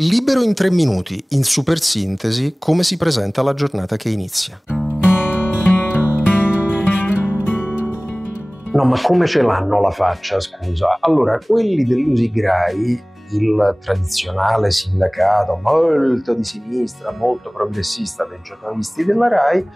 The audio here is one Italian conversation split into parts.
Libero in tre minuti, in super sintesi, come si presenta la giornata che inizia. No, ma come ce l'hanno la faccia, scusa? Allora, quelli dell'Usigrai il tradizionale sindacato molto di sinistra, molto progressista dei giornalisti della RAI,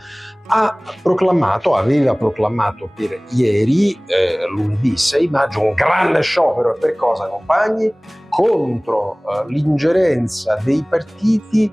ha proclamato, aveva proclamato per ieri, eh, lunedì 6 maggio, un grande sciopero. Per cosa, compagni? Contro eh, l'ingerenza dei partiti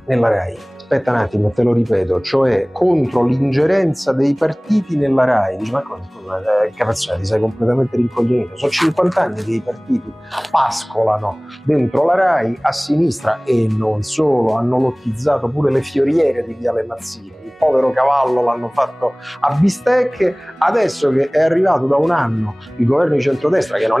nella RAI aspetta un attimo, te lo ripeto, cioè contro l'ingerenza dei partiti nella RAI. Ma come scusa, eh, ti sei completamente rincoglionito. Sono 50 anni che i partiti pascolano dentro la RAI a sinistra e non solo, hanno lottizzato pure le fioriere di Viale Mazzini. Il povero cavallo l'hanno fatto a bistecche. Adesso che è arrivato da un anno il governo di centrodestra, che non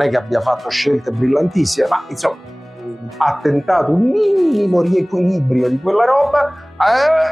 è che abbia fatto scelte brillantissime, ma insomma ha tentato un minimo riequilibrio di quella roba,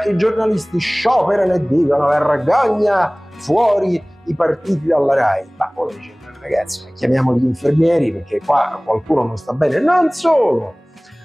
eh, i giornalisti scioperano e dicono vergogna fuori i partiti dalla RAI. Ma poi dice ragazzi, chiamiamo gli infermieri perché qua qualcuno non sta bene. Non solo,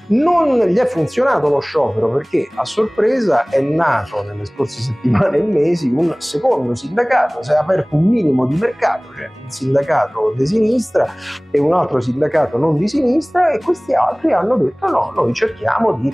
non gli è funzionato lo sciopero perché a sorpresa è nato nelle scorse settimane e mesi un secondo sindacato, si è aperto un minimo di mercato, cioè un sindacato di sinistra e un altro sindacato non di sinistra e questi altri hanno detto no, noi cerchiamo di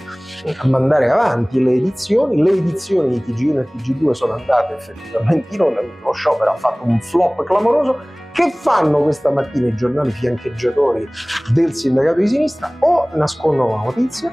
mandare avanti le edizioni, le edizioni di TG1 e TG2 sono andate effettivamente in onda, lo sciopero ha fatto un flop clamoroso che fanno questa mattina i giornali fiancheggiatori del sindacato di sinistra? O nascondono la notizia,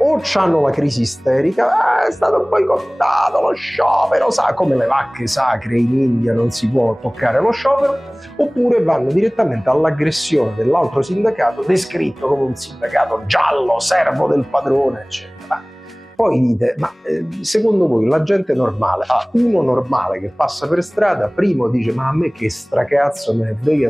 o hanno la crisi isterica, ah, è stato boicottato lo sciopero, sa come le vacche sacre in India non si può toccare lo sciopero, oppure vanno direttamente all'aggressione dell'altro sindacato, descritto come un sindacato giallo, servo del padrone, eccetera. Poi dite, ma eh, secondo voi la gente normale, ah, uno normale che passa per strada, primo dice, ma a me che stracazzo me ne frega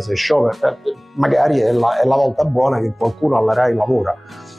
se sciopero, eh, magari è la, è la volta buona che qualcuno alla RAI lavora.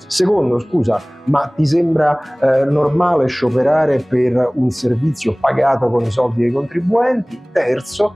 Secondo, scusa, ma ti sembra eh, normale scioperare per un servizio pagato con i soldi dei contribuenti? Terzo,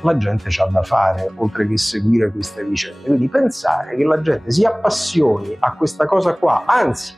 la gente c'ha da fare oltre che seguire queste vicende. Quindi pensare che la gente si appassioni a questa cosa qua, anzi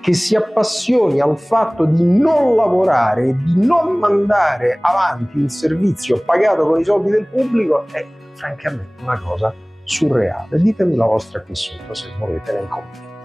che si appassioni al fatto di non lavorare e di non mandare avanti un servizio pagato con i soldi del pubblico è francamente una cosa surreale. Ditemi la vostra qui sotto se volete nei commenti.